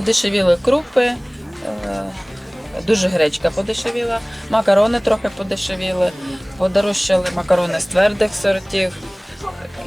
Подешевіли крупи, е, дуже гречка подешевіла, макарони трохи подешевіли, подорожчали макарони з твердих сортів.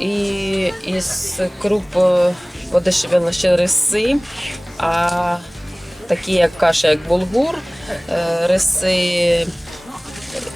І із круп е, подешевіли ще риси, а такі як каша, як булгур, е, риси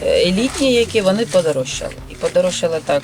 елітні, які вони подорожчали. І подорожчали так,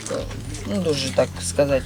ну дуже так сказати,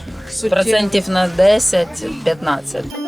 процентів на 10-15.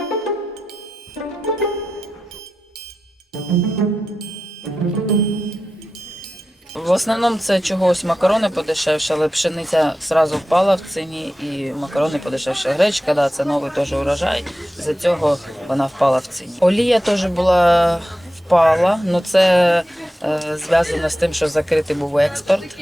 В основному це чогось макарони подешевшали, пшениця зразу впала в ціні, і макарони подешевше. Гречка, да, це новий теж урожай. За цього вона впала в ціні. Олія теж була впала, але це е, зв'язано з тим, що закритий був експорт.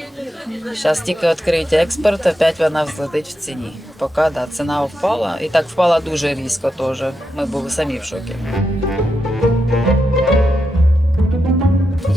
Зараз тільки відкриють експорт, опять вона взлетить в ціні. Поки да, ціна впала, і так впала дуже різко теж. Ми були самі в шокі.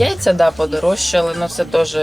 Яйця да, подорожчали, але це теж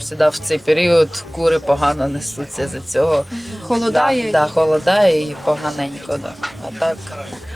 завжди в цей період кури погано несуться за цього. Холодає. Да, да, холодає і поганенько. Да. А так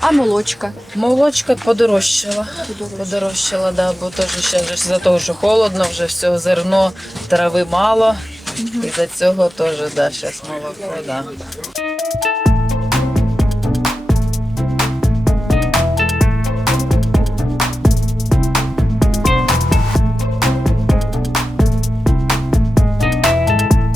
А молочка? молочка подорожчала. Подорожчала, да, бо теж ще ж за того, що холодно, вже все зерно, трави мало. І за цього теж да, зараз молоко. Да.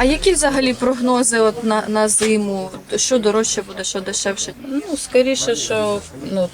А які взагалі прогнози от на, на зиму? Що дорожче буде, що дешевше? Ну, скоріше, що ну,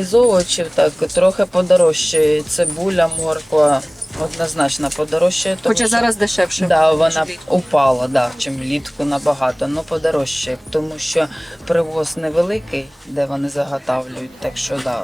із овочів так трохи подорожчає. Цибуля, морква однозначно подорожчає. тому Хоча що- зараз дешевше. Да, вона влітку. упала, да, чим влітку набагато, ну подорожчає, тому що привоз невеликий, де вони заготавлюють, так що да.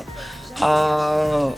А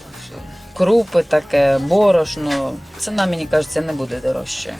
крупи таке, борошно, ціна, мені кажеться, не буде дорожче.